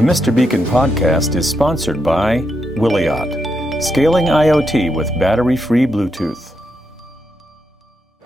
The Mr. Beacon podcast is sponsored by Wiliot, scaling IoT with battery free Bluetooth.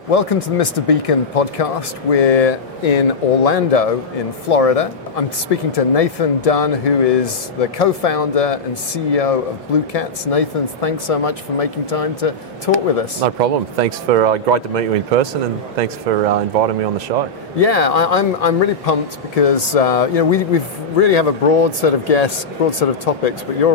Welcome to the Mr. Beacon podcast. We're in Orlando, in Florida. I'm speaking to Nathan Dunn, who is the co founder and CEO of Blue Cats. Nathan, thanks so much for making time to talk with us. No problem. Thanks for uh, great to meet you in person, and thanks for uh, inviting me on the show. Yeah, I, I'm, I'm really pumped because uh, you know we we really have a broad set of guests, broad set of topics, but you're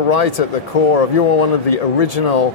right at the core of you're one of the original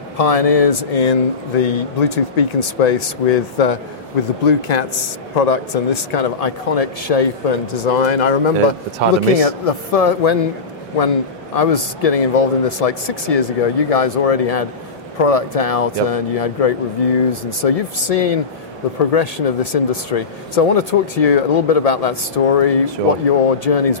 pioneers in the Bluetooth beacon space with uh, with the Blue Cats products and this kind of iconic shape and design. I remember Yeah, looking at the fir- when when I was getting involved in this like six years ago. You guys already had product out Yep. and you had great reviews, and so you've seen the progression of this industry. So I want to talk to you a little bit about that story, Sure. what your journey's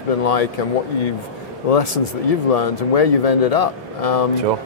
been like, and what you've the lessons that you've learned and where you've ended up. Um, Sure.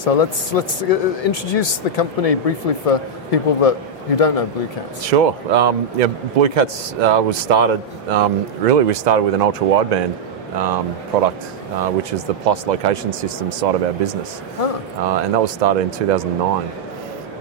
So let's let's uh, introduce the company briefly for people that who don't know Blue Cats. Sure. Um, yeah, Blue Cats uh, was started. Um, really, we started with an ultra wideband um, product, uh, which is the Plus location system side of our business, Oh. uh, and that was started in 2009.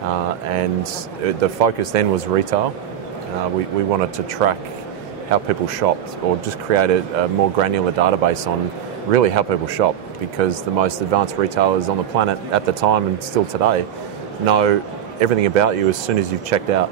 Uh, and it, the focus then was retail. Uh, we, we wanted to track how people shopped, or just create a, a more granular database on really how people shop, because the most advanced retailers on the planet at the time and still today know everything about you as soon as you've checked out.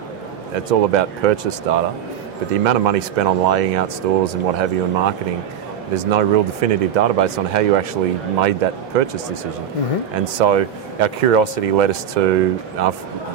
It's all about purchase data, but the amount of money spent on laying out stores and what have you and marketing, there's no real definitive database on how you actually made that purchase decision. And so our curiosity led us to uh,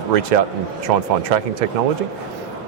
reach out and try and find tracking technology.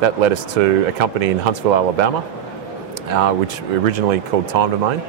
That led us to a company in Huntsville, Alabama, uh, which originally called Time Domain,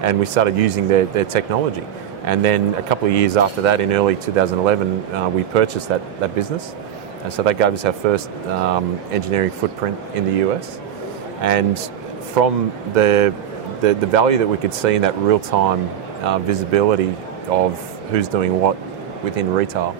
and we started using their, their technology. And then a couple of years after that, in early 2011, uh, we purchased that, that business. And so that gave us our first um, engineering footprint in the US. And from the, the, the value that we could see in that real time uh, visibility of who's doing what within retail,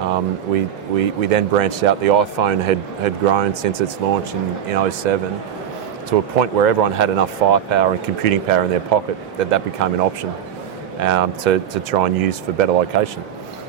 um, we, we, we then branched out. The iPhone had, had grown since its launch in, in 07 to a point where everyone had enough firepower and computing power in their pocket that that became an option um, to, to try and use for better location.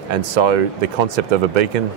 And so the concept of a beacon,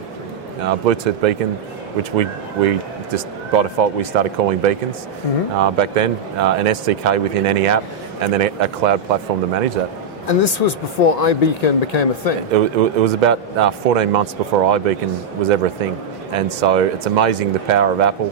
uh, Bluetooth beacon, which we, we just by default we started calling beacons uh, back then, uh, an SDK within any app, and then a, a cloud platform to manage that. And this was before iBeacon became a thing. It, wa- it was about uh, 14 months before iBeacon was ever a thing. And so it's amazing the power of Apple.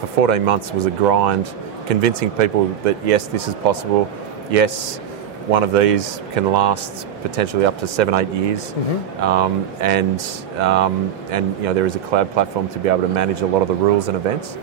For 14 months was a grind, convincing people that yes, this is possible. Yes, one of these can last potentially up to seven, eight years. Um, and, um, and you know, there is a cloud platform to be able to manage a lot of the rules and events.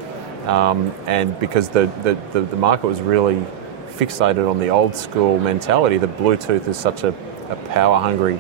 Um, and because the, the, the, the market was really fixated on the old school mentality that Bluetooth is such a, a power hungry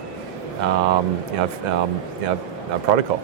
um, you know, um, you know, uh, protocol.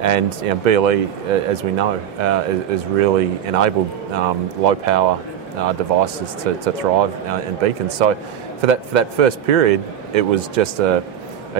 And you know, BLE, uh, as we know, uh, really enabled um, low power uh, devices to, to thrive uh, in beacons. So for that, for that first period, it was just a,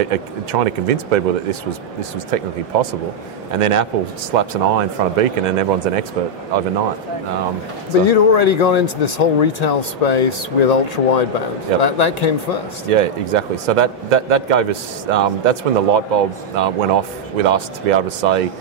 uh, trying to convince people that this was this was technically possible, and then Apple slaps an eye in front of Beacon, and everyone's an expert overnight. Um, But so- you'd already gone into this whole retail space with ultra wideband. Yep. That, that came first. Yeah, exactly. So that, that, that gave us, um, that's when the light bulb uh, went off with us to be able to say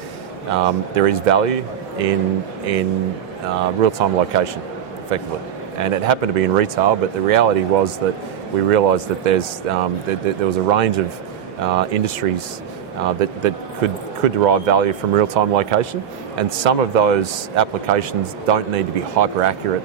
um, there is value in, in uh, real time location, effectively. And it happened to be in retail, but the reality was that we realised that there's, um, that, that there was a range of uh, industries uh, that, that could, could derive value from real time location. And some of those applications don't need to be hyper accurate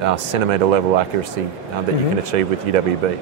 uh, centimetre level accuracy uh, that you can achieve with UWB.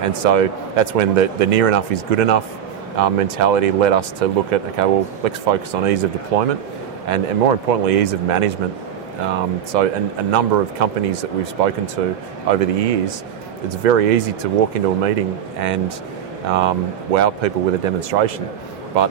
And so that's when the, the near enough is good enough uh, mentality led us to look at, okay, well, let's focus on ease of deployment and, and more importantly, ease of management. Um, so, an, a number of companies that we've spoken to over the years, it's very easy to walk into a meeting and um, wow people with a demonstration, but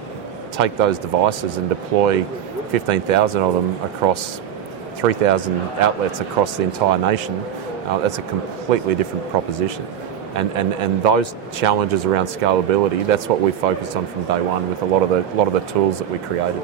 take those devices and deploy 15,000 of them across 3,000 outlets across the entire nation, uh, that's a completely different proposition. And, and, and those challenges around scalability, that's what we focused on from day one with a lot of the, lot of the tools that we created.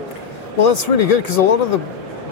Well, that's really good because a lot of the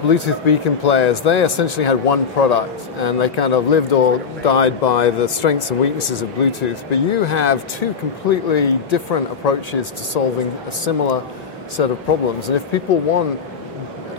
Bluetooth beacon players, they essentially had one product and they kind of lived or died by the strengths and weaknesses of Bluetooth. But you have two completely different approaches to solving a similar set of problems. And if people want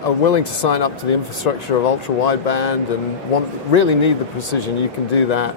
are willing to sign up to the infrastructure of ultra wideband and want really need the precision, you can do that.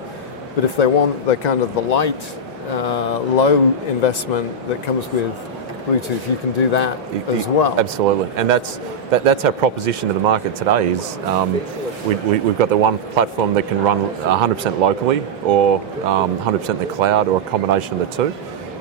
But if they want the kind of the light, uh, low investment that comes with Bluetooth, you can do that as well. Absolutely, and that's that, that's our proposition to the market today. Is um, we, we, we've got the one platform that can run 100% locally, or um, 100% in the cloud, or a combination of the two.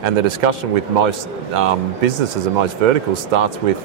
And the discussion with most um, businesses and most verticals starts with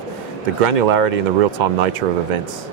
the granularity and the real-time nature of events.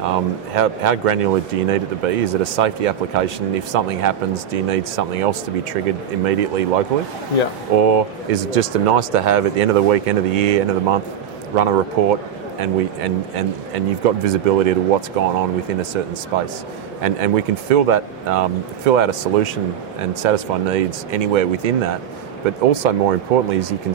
Um, how, how granular do you need it to be? Is it a safety application? If something happens, do you need something else to be triggered immediately locally? Yeah. Or is it just a nice to have at the end of the week, end of the year, end of the month, run a report and we and, and, and you've got visibility to what's going on within a certain space. And, and we can fill that um, fill out a solution and satisfy needs anywhere within that. But also more importantly is you can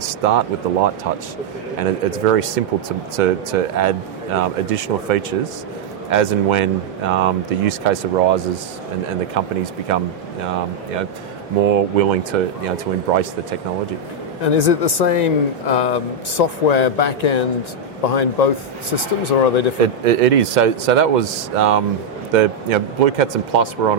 start with the light touch and it, it's very simple to, to, to add um, additional features as and when um, the use case arises and, and the companies become um, you know, more willing to, you know, to embrace the technology. And is it the same um, software backend behind both systems, or are they different? It, it, is. So, so that was um, the you know, Blue Cats and Plus were on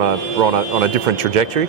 a were on a, on a different trajectory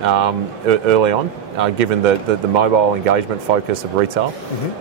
um, early on, uh, given the, the, the mobile engagement focus of retail,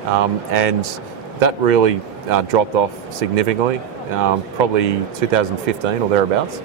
um, and that really uh, dropped off significantly, um, probably 2015 or thereabouts.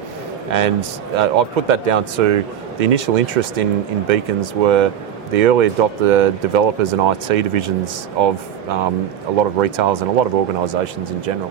And uh, I put that down to the initial interest in, in beacons were the early adopter developers and IT divisions of um, a lot of retailers and a lot of organisations in general.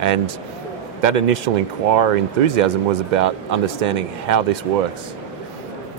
And that initial inquiry enthusiasm was about understanding how this works.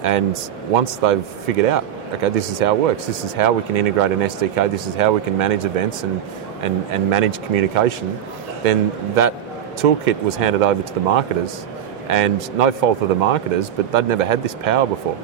And once they've figured out, okay, this is how it works, this is how we can integrate an SDK, this is how we can manage events and, and, and manage communication, then that toolkit was handed over to the marketers. And no fault of the marketers, but they'd never had this power before.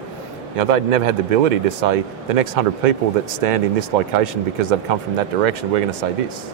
You know, they'd never had the ability to say, the next 100 people that stand in this location because they've come from that direction, we're going to say this.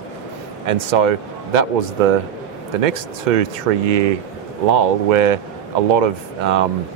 And so that was the, the next two, three year lull where a lot of, um,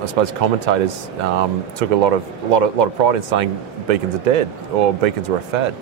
I suppose, commentators um, took a lot of, lot of, lot of pride in saying beacons are dead or beacons are a fad.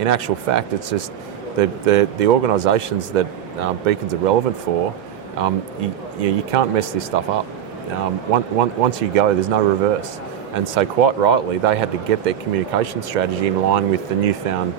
In actual fact, it's just the, the, the organisations that uh, beacons are relevant for, um, you, you, you can't mess this stuff up. Um, one, one, once you go, there's no reverse. And so, quite rightly, they had to get their communication strategy in line with the newfound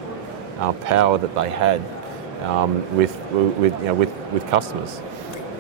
uh, power that they had um, with, with, you know, with, with customers.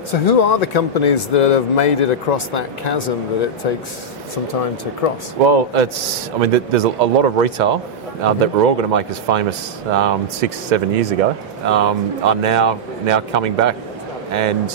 So, who are the companies that have made it across that chasm that it takes some time to cross? Well, it's, I mean, there's a, lot of retail uh, that we're all going to make us famous um, six, seven years ago um, are now, now coming back. And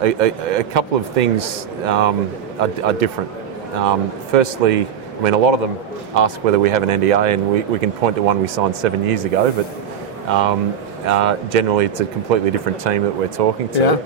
a, a, a couple of things um, are, are different. Um, firstly, I mean, a lot of them ask whether we have an NDA, and we, we can point to one we signed seven years ago, but um, uh, generally it's a completely different team that we're talking to.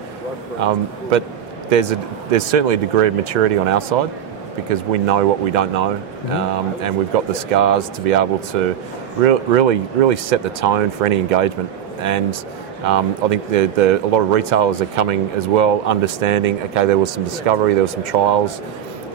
Um, but there's, a, there's certainly a degree of maturity on our side because we know what we don't know, um, and we've got the scars to be able to re- really, really set the tone for any engagement. And um, I think the, the, a lot of retailers are coming as well, understanding. Okay, there was some discovery, there was some trials.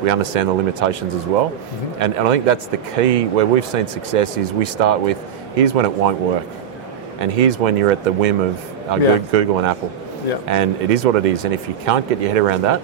We understand the limitations as well, and, and I think that's the key. Where we've seen success is we start with here's when it won't work, and here's when you're at the whim of uh, Yeah. Google and Apple. Yeah. And it is what it is. And if you can't get your head around that,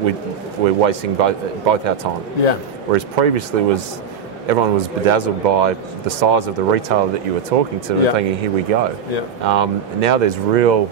we, we're wasting both, both our time. Yeah. Whereas previously was everyone was bedazzled by the size of the retailer that you were talking to Yeah. and thinking, here we go. Yeah. Um, now there's real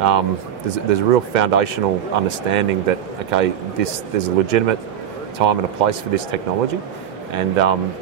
um, there's, there's real foundational understanding that okay, this there's a legitimate time and a place for this technology, and um,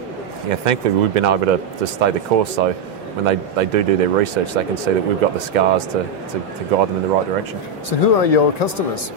yeah, thankfully we've been able to, to stay the course. So when they, they do do their research, they can see that we've got the scars to, to, to guide them in the right direction. So who are your customers?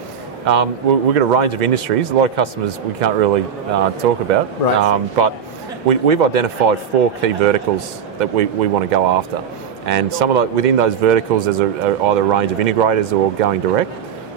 Um, we- we've got a range of industries. A lot of customers we can't really uh, talk about, Right. um, but we, we've identified four key verticals that we, we want to go after. And some of the, within those verticals, there's a, a, either a range of integrators or going direct.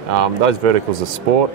Um, those verticals are sport,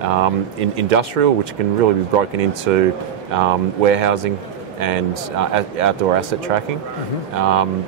um, in, industrial, which can really be broken into um, warehousing and uh, outdoor asset tracking. Um,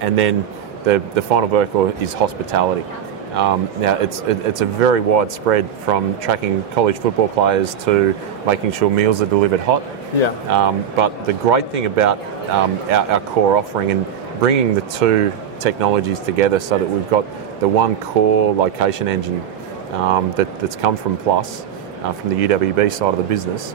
and then the, the final vertical is hospitality. Um, now, it's, it, it's a very widespread from tracking college football players to making sure meals are delivered hot. Yeah. Um, but the great thing about um, our, our core offering and bringing the two technologies together so that we've got the one core location engine um, that, that's come from Plus, uh, from the UWB side of the business,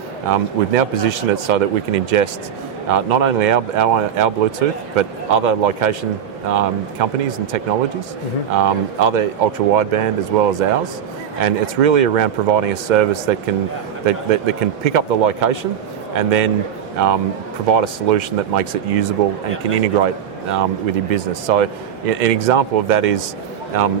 um, we've now positioned it so that we can ingest uh, not only our, our, our Bluetooth, but other location um, companies and technologies, um, other ultra wideband as well as ours. And it's really around providing a service that can, that, that, that can pick up the location and then um, provide a solution that makes it usable and can integrate um, with your business. So, an example of that is um,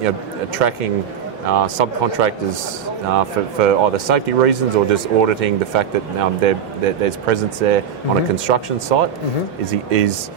you know, tracking uh, subcontractors uh, for, for either safety reasons or just auditing the fact that um, there, there- there's presence there on a construction site is, is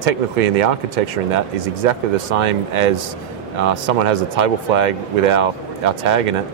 technically in the architecture in that is exactly the same as uh, someone has a table flag with our, our tag in it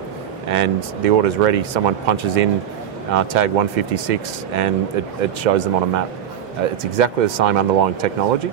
and the order's ready, someone punches in uh, tag 156 and it, it shows them on a map. Uh, it's exactly the same underlying technology.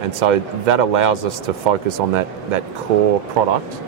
And so that allows us to focus on that, that core product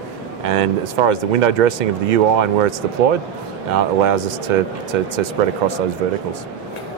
and as far as the window dressing of the UI and where it's deployed, uh, allows us to, to, to spread across those verticals.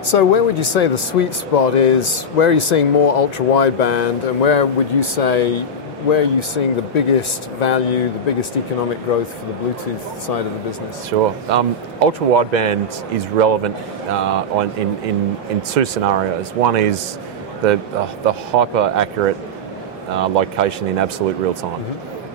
So where would you say the sweet spot is? Where are you seeing more ultra wideband, and where would you say where are you seeing the biggest value, the biggest economic growth for the Bluetooth side of the business? Sure. Um, ultra wideband is relevant uh, on, in, in, in two scenarios. One is the, uh, the hyper accurate uh, location in absolute real time.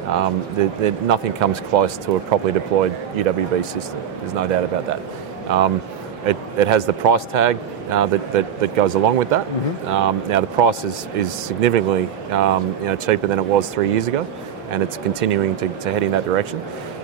Um, the, the, nothing comes close to a properly deployed UWB system. There's no doubt about that. Um, it, it has the price tag uh, that, that, that goes along with that. Um, now the price is, is significantly um, you know, cheaper than it was three years ago, and it's continuing to, to head in that direction.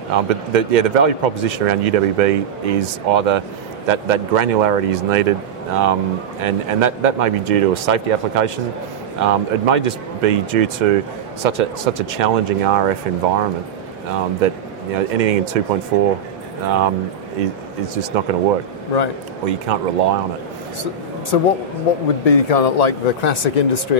Um, but the, yeah, the value proposition around UWB is either that, that granularity is needed, um, and, and that, that may be due to a safety application. Um, it may just be due to such a such a challenging RF environment um, that you know anything in 2.4 um, is, is just not going to work, Right. or you can't rely on it. So, so what what would be kind of like the classic industry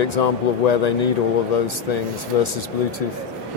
example of where they need all of those things versus Bluetooth?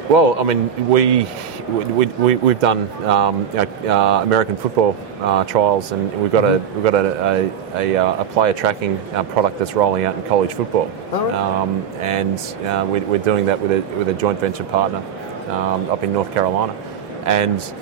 Well, I mean, we, we, we we've done um, you know, uh, American football uh, trials, and we've got a we've got a, a, a, a player tracking uh, product that's rolling out in college football, All right. um, and uh, we, we're doing that with a with a joint venture partner um, up in North Carolina, and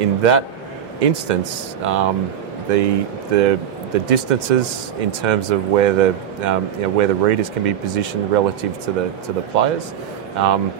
in that instance, um, the the the distances in terms of where the um, you know, where the readers can be positioned relative to the to the players. Um,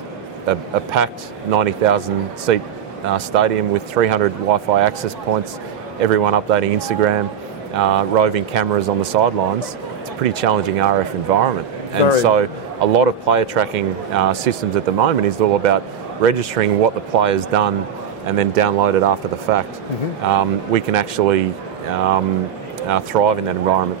a, a packed 90,000 seat uh, stadium with 300 Wi-Fi access points, everyone updating Instagram, uh, roving cameras on the sidelines. It's a pretty challenging RF environment, and so a lot of player tracking uh, systems at the moment is all about registering what the player's done and then download it after the fact. Um, we can actually um, uh, thrive in that environment,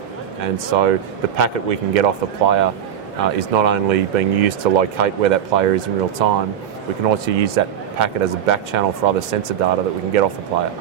and so the packet we can get off the player uh, is not only being used to locate where that player is in real time, we can also use that packet as a back channel for other sensor data that we can get off the player.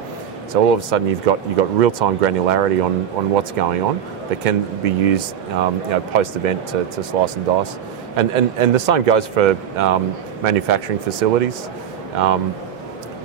So all of a sudden you've got you've got real time granularity on, on what's going on that can be used um, you know, post event to, to slice and dice. And, and, and the same goes for um, manufacturing facilities. Um,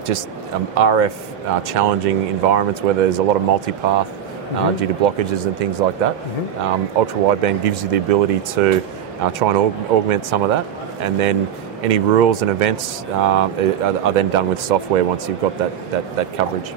just um, RF uh, challenging environments where there's a lot of multipath uh, due to blockages and things like that. Um, ultra wideband gives you the ability to uh, try and aug- augment some of that, and then any rules and events uh, are, are then done with software once you've got that, that, that coverage.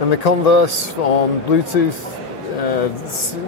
And the converse on Bluetooth, uh,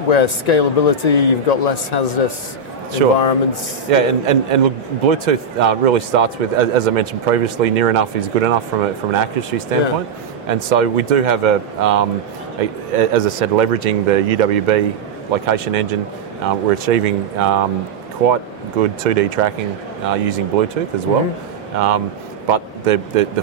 where scalability, you've got less hazardous Sure. environments. Yeah, and, and, and look, Bluetooth uh, really starts with, as, as I mentioned previously, near enough is good enough from, a, from an accuracy standpoint. And so we do have a, um, a, as I said, leveraging the UWB location engine, uh, we're achieving um, quite good 2D tracking uh, using Bluetooth as well. Um, but the, the, the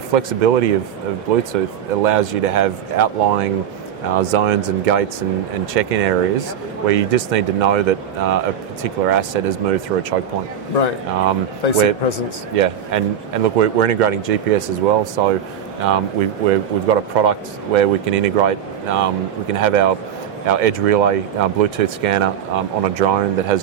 flexibility of, of Bluetooth allows you to have outlying uh, zones and gates and, and check-in areas where you just need to know that uh, a particular asset has moved through a choke point. Right. Um, Basic presence. Yeah, and, and look, we're, we're integrating GPS as well, so um, we've, we're, we've got a product where we can integrate, um, we can have our, our Edge Relay uh, Bluetooth scanner um, on a drone that has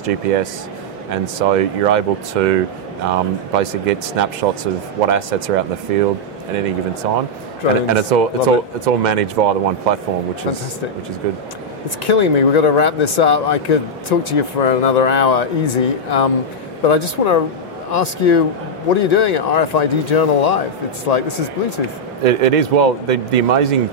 GPS, and so you're able to um, basically get snapshots of what assets are out in the field at any given time. And, and it's all it's love all it. it's all managed via the one platform, which Fantastic. is which is good. It's killing me. We've got to wrap this up. I could talk to you for another hour, easy. Um, but I just want to ask you, what are you doing at RFID Journal Live? It's like this is Bluetooth. It, it is well the, the amazing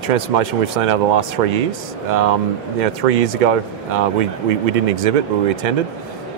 transformation we've seen over the last three years. Um, you know, three years ago uh, we, we, we didn't exhibit, but we attended,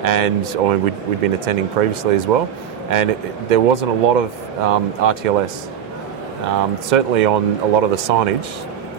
and or we'd, we'd been attending previously as well. And it, it- there wasn't a lot of um, RTLS. Um, certainly on a lot of the signage,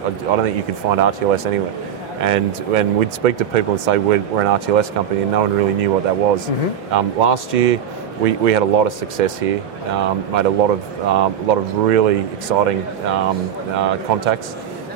I, I don't think you could find RTLS anywhere. And when we'd speak to people and say we're, we're an RTLS company, and no one really knew what that was. Um, last year, we, we had a lot of success here, um, made a lot of um, a lot of really exciting um, uh, contacts,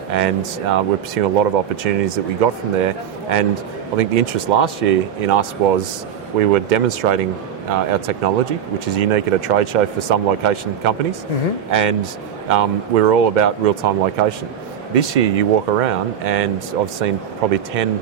and uh, we're pursuing a lot of opportunities that we got from there. And I think the interest last year in us was we were demonstrating uh, our technology, which is unique at a trade show for some location companies, and um, we were all about real-time location. This year, you walk around, and I've seen probably 10,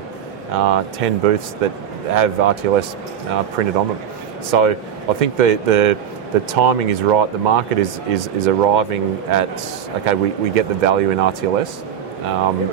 uh, 10 booths that have RTLS uh, printed on them. So I think the, the, the timing is right. The market is, is, is arriving at, okay, we, we get the value in RTLS. Um,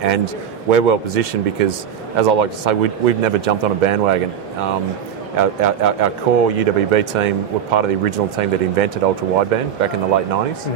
and we're well positioned because, as I like to say, we, we've never jumped on a bandwagon. Um, our, our, our core UWB team were part of the original team that invented ultra wideband back in the late 90s,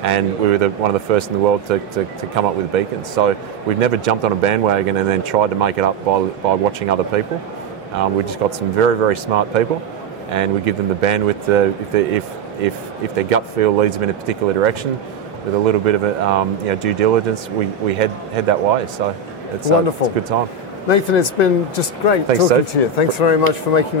and we were the, one of the first in the world to, to, to come up with beacons. So we've never jumped on a bandwagon and then tried to make it up by, by watching other people. Um, we've just got some very, very smart people, and we give them the bandwidth to, if, they, if, if, if their gut feel leads them in a particular direction, with a little bit of a, um, you know, due diligence, we, we head, head that way. So it's, uh, Wonderful. it's a good time. Nathan, it's been just great Thanks, talking Steve. to you. Thanks very much for making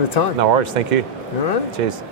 the time. No worries. Thank you. All right. Cheers.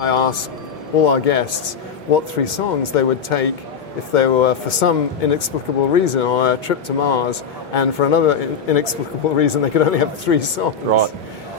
I ask all our guests what three songs they would take if they were, for some inexplicable reason, on a trip to Mars, and for another inexplicable reason, they could only have three songs. Right.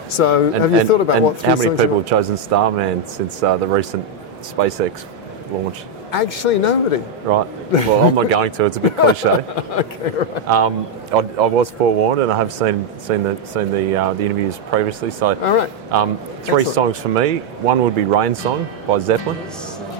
So, And- have you and- thought about what how many people have chosen Starman since uh, the recent SpaceX launch? Actually, nobody. Right. Well, I'm not going to. It's a bit cliche. Okay, right. Um, I, I was forewarned, and I have seen seen the seen the uh, the interviews previously. So, All right. um, three Excellent. songs for me. One would be "Rain Song" by Zeppelin.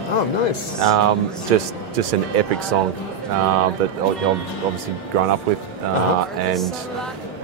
Oh, nice. Um, just just an epic song uh, that I've obviously grown up with. Uh, Uh-huh. And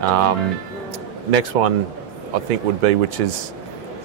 um, next one, I think would be, which is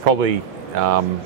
probably um,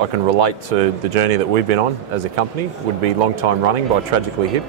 I can relate to the journey that we've been on as a company, would be "Long Time Running" by Tragically Hip,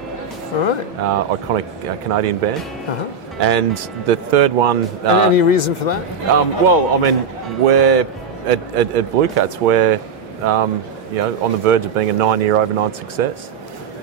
All right. uh, iconic uh, Canadian band. Uh-huh. And the third one. Uh, any reason for that? um, well, I mean, we're at, at, at Blue Cats, we're um, you know on the verge of being a nine-year overnight success,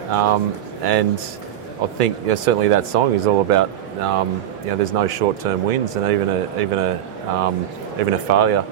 um, and I think you know, certainly that song is all about um, you know there's no short-term wins, and even a even a um, even a failure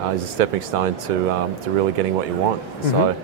uh, is a stepping stone to um, to really getting what you want. So.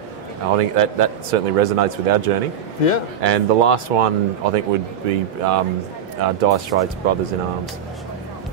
I think that, that certainly resonates with our journey. Yeah. And the last one I think would be um, uh, Dire Straits, Brothers in Arms.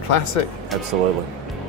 Classic. Absolutely.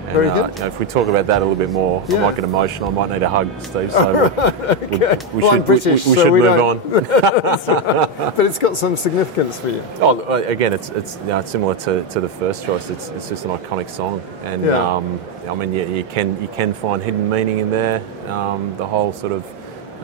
And, Very uh, good. you know, if we talk about that a little bit more, Yeah. I might get emotional. I might need a hug, Steve. So we, we, we Well, should, British, we, we so should move don't- on. But it's got some significance for you. Oh, uh, again, it's it's you know, it's similar to, to the first choice. It's, it's just an iconic song, and Yeah. um, I mean, you, you can you can find hidden meaning in there. Um, the whole sort of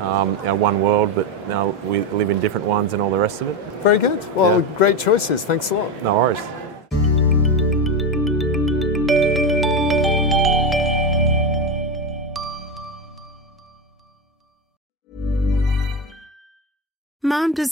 um, know, one world, but know, we live in different ones, and all the rest of it. Very good. Well, Yeah. great choices. Thanks a lot. No worries.